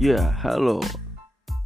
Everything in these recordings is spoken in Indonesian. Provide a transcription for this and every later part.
Ya, halo.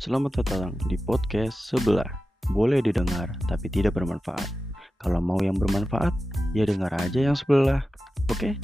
Selamat datang di podcast sebelah. Boleh didengar, tapi tidak bermanfaat. Kalau mau yang bermanfaat, ya dengar aja yang sebelah. Oke?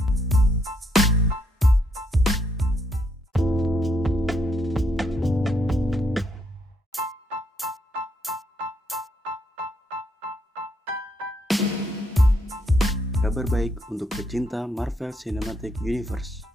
Kabar baik untuk pecinta Marvel Cinematic Universe.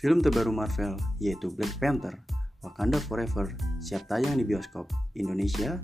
Film terbaru Marvel, yaitu Black Panther, Wakanda Forever, siap tayang di bioskop Indonesia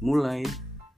mulai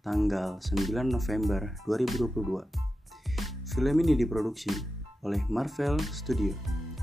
tanggal 9 November 2022. Film ini diproduksi oleh Marvel Studio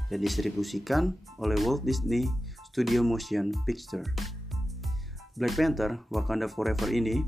dan distribusikan oleh Walt Disney Studio Motion Picture. Black Panther Wakanda Forever ini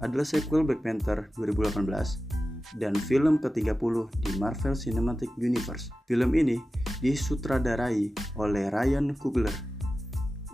adalah sequel Black Panther 2018 dan film ke-30 di Marvel Cinematic Universe. Film ini disutradarai oleh Ryan Coogler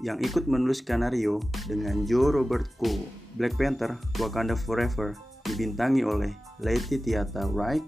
yang ikut menulis skenario dengan Joe Robert Cole. Black Panther Wakanda Forever dibintangi oleh Tiata Wright,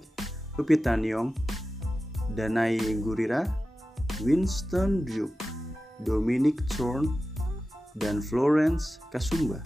Lupita Nyong, Danai Gurira, Winston Duke, Dominic Thorne, dan Florence Kasumba.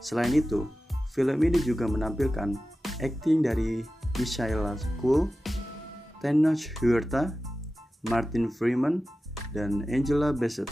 Selain itu, film ini juga menampilkan acting dari Michaela Cool, Tenoch Huerta, Martin Freeman, dan Angela Bassett.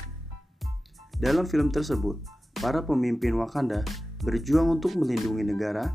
Dalam film tersebut, para pemimpin Wakanda berjuang untuk melindungi negara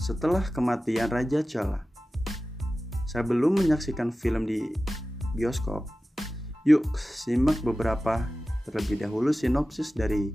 setelah kematian Raja Chala. Sebelum menyaksikan film di bioskop, yuk simak beberapa terlebih dahulu sinopsis dari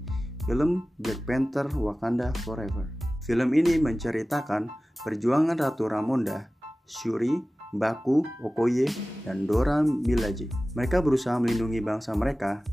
film Black Panther Wakanda Forever. Film ini menceritakan perjuangan Ratu Ramonda, Shuri, Baku, Okoye, dan Dora Milaje. Mereka berusaha melindungi bangsa mereka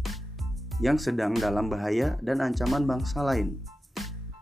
yang sedang dalam bahaya dan ancaman bangsa lain.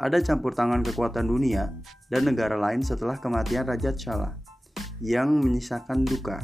Ada campur tangan kekuatan dunia dan negara lain setelah kematian Raja Chala yang menyisakan duka.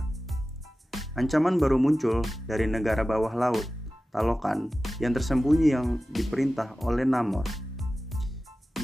Ancaman baru muncul dari negara bawah laut, Talokan, yang tersembunyi yang diperintah oleh Namor.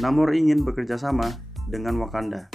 Namor ingin bekerja sama dengan Wakanda.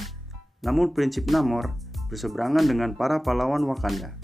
Namun prinsip Namor berseberangan dengan para pahlawan Wakanda.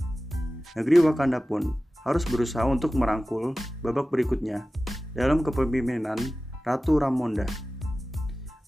Negeri Wakanda pun harus berusaha untuk merangkul babak berikutnya dalam kepemimpinan Ratu Ramonda.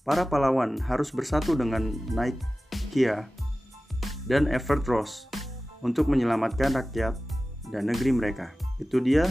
Para pahlawan harus bersatu dengan Night Kia dan Evertross untuk menyelamatkan rakyat dan negeri mereka. Itu dia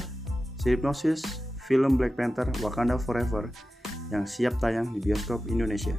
sinopsis film Black Panther Wakanda Forever yang siap tayang di bioskop Indonesia.